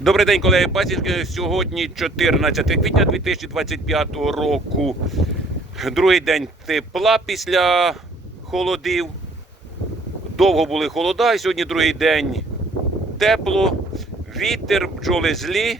Добрий день, колеги пасічки. Сьогодні 14 квітня 2025 року. Другий день тепла після холодів. Довго були холода, і сьогодні другий день тепло, вітер, бджоли злі.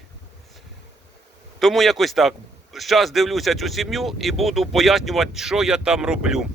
Тому якось так. Зараз дивлюся цю сім'ю і буду пояснювати, що я там роблю.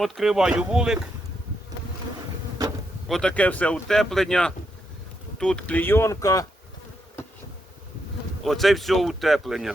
Відкриваю вулик. Отаке все утеплення. Тут клійонка. Оце все утеплення.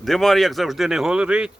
Димар, як завжди, не горить.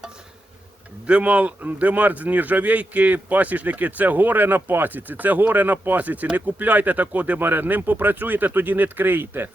Димар, димар з нержавейки, пасічники, це горе на пасіці, це горе на пасіці. Не купляйте такого димаря, ним попрацюєте, тоді не відкриєте.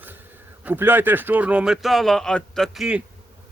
Купляйте з чорного металу, а такі,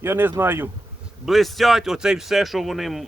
я не знаю, блистять, оце все, що вони,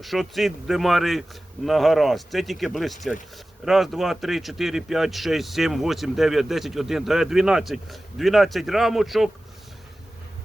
що ці димари на гаразд. Це тільки блистять. Раз, два, три, чотири, п'ять, шість, сім, вісім, дев'ять, десять, один, дванадцять. Дванадцять рамочок.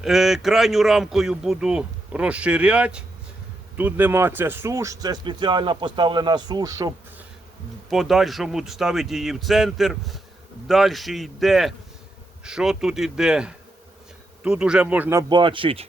Е, крайню рамкою буду розширяти. Тут нема це суш, це спеціально поставлена суш, щоб подальшому ставити її в центр. Далі йде. Що тут йде? Тут вже можна бачити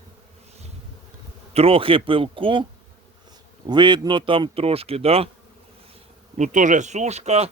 трохи пилку. Видно там трошки, да? Ну теж сушка.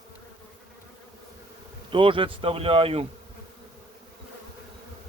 Теж вставляю.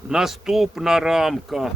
Наступна рамка.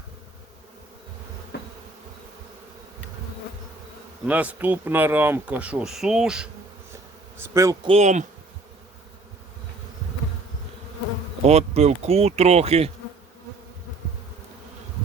Наступна рамка, що суш з пилком. От пилку трохи.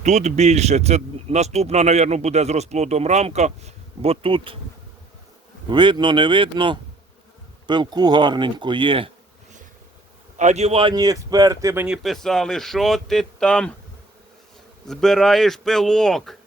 Тут більше. Це наступна, мабуть, буде з розплодом рамка, бо тут видно, не видно. Пилку гарненько є. А диванні експерти мені писали, що ти там збираєш пилок.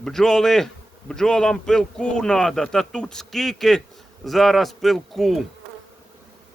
Бджоли, бджолам пилку треба. Та тут скільки зараз пилку.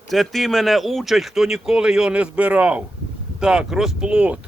Це ти мене учать, хто ніколи його не збирав. Так, розплод.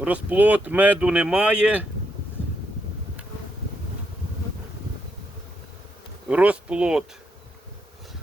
Розплод меду немає. Розплод.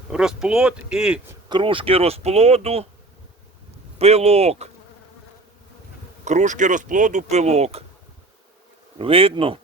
Розплод і кружки розплоду, пилок. Кружки розплоду, пилок. Видно?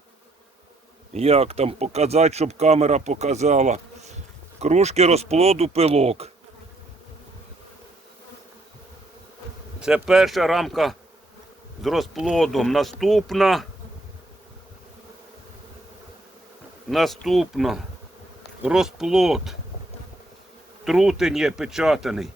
Як там показати, щоб камера показала. Кружки розплоду, пилок. Це перша рамка з розплодом. Наступна. Наступна. Розплод. Трутень є печатаний.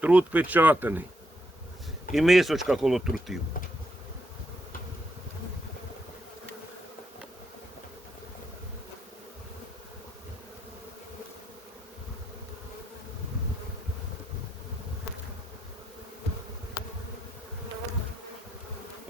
Трут печатаний. І мисочка коло трутів.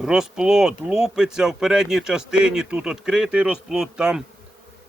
Розплод лупиться в передній частині, тут відкритий розплод, там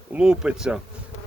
лупиться.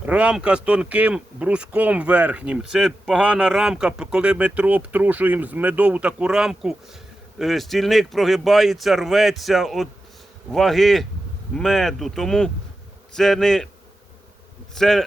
Рамка з тонким бруском верхнім. Це погана рамка, коли ми тру- обтрушуємо з медову таку рамку, е, стільник прогибається, рветься від ваги меду. Тому це не це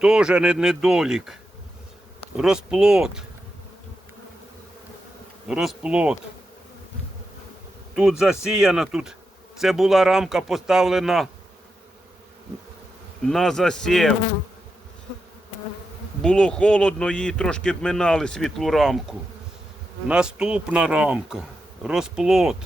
теж не недолік. Розплод. Розплод. Тут засіяна, тут це була рамка поставлена на засів. Було холодно, її трошки вминали світлу рамку. Наступна рамка. Розплод.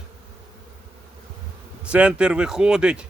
Центр виходить,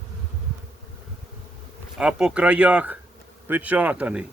а по краях печатаний.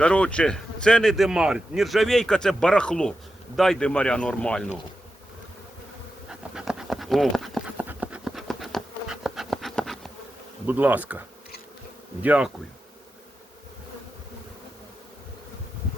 Коротше, це не димар. Нержавейка це барахло. Дай димаря нормального. О. Будь ласка. Дякую.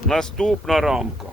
Наступна рамка.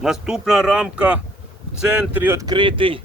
Наступна рамка в центрі відкритий.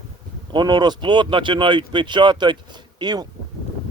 Воно розплод починають печатати. І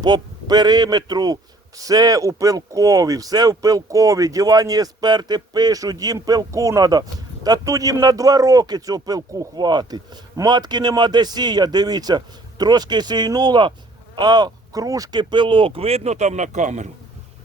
по периметру Все у пилкові, все у пилкові. Дівані експерти пишуть, їм пилку треба. Та тут їм на два роки цього пилку хватить. Матки нема де сія, дивіться, трошки сійнула, а кружки пилок. Видно там на камеру?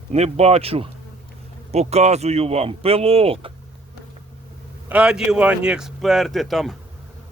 Не бачу. Показую вам. Пилок. А дівані експерти там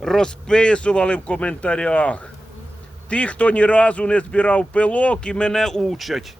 розписували в коментарях. Ті, хто ні разу не збирав пилок і мене учать.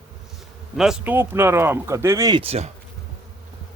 Наступна рамка, дивіться.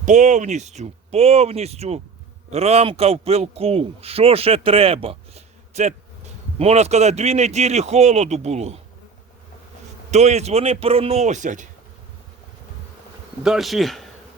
Повністю, повністю рамка в пилку. Що ще треба? Це, можна сказати, дві неділі холоду було. Тобто вони проносять. Далі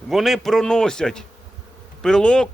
вони проносять пилок,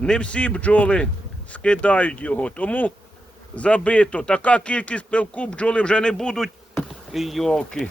не всі бджоли скидають його. Тому забито. Така кількість пилку бджоли вже не будуть. І йолки.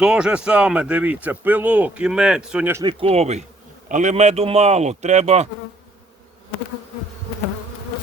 То же саме, дивіться, пилок і мед соняшниковий. Але меду мало. Треба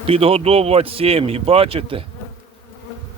підгодовувати сім'ї. Бачите?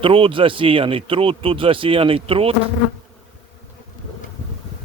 Труд засіяний, труд, тут засіяний труд.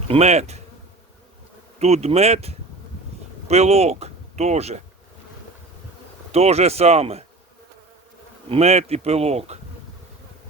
Мед. Тут мед, пилок теж. То же саме. Мед і пилок.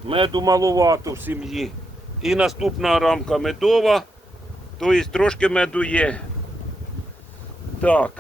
Меду маловато в сім'ї. І наступна рамка медова, тобто трошки меду є. Так,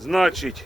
значить,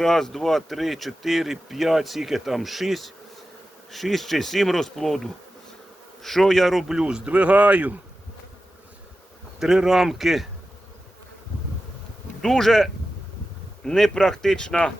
раз, два, три, чотири, п'ять, скільки там, шість, шість чи сім розплоду. Що я роблю? Здвигаю три рамки. Дуже непрактична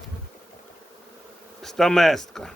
стаместка.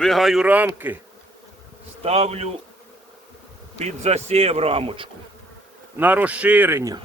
Здвигаю рамки, ставлю під засів рамочку на розширення.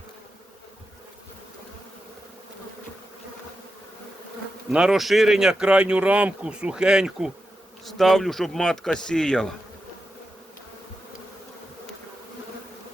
На розширення крайню рамку сухеньку ставлю, щоб матка сіяла.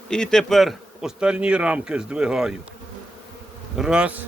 І тепер остальні рамки здвигаю. Раз.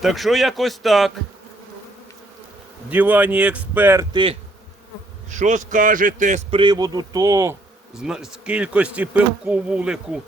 Так що якось так. Дівані експерти. Що скажете з приводу того, з кількості пилку вулику?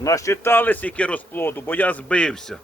Насчитали скільки розплоду, бо я збився.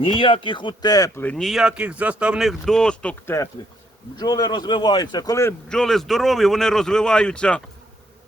Ніяких утеплень, ніяких заставних досток теплих. Бджоли розвиваються. Коли бджоли здорові, вони розвиваються в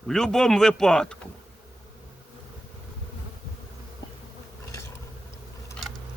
будь-якому випадку.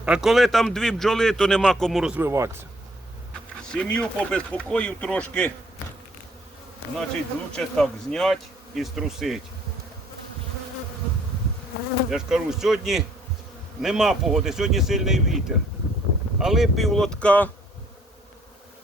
А коли там дві бджоли, то нема кому розвиватися. Сім'ю побезпокоїв трошки. Значить, лучше так зняти і струсити. Я ж кажу, сьогодні нема погоди, сьогодні сильний вітер. Але півлотка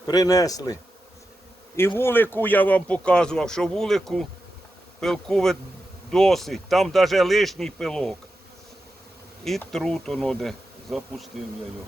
принесли. І вулику я вам показував, що вулику пилку досить. Там навіть лишній пилок. І трут воно де. Запустив я його.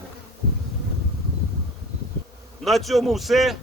На цьому все.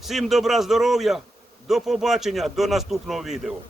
Всім добра здоров'я. До побачення, до наступного відео.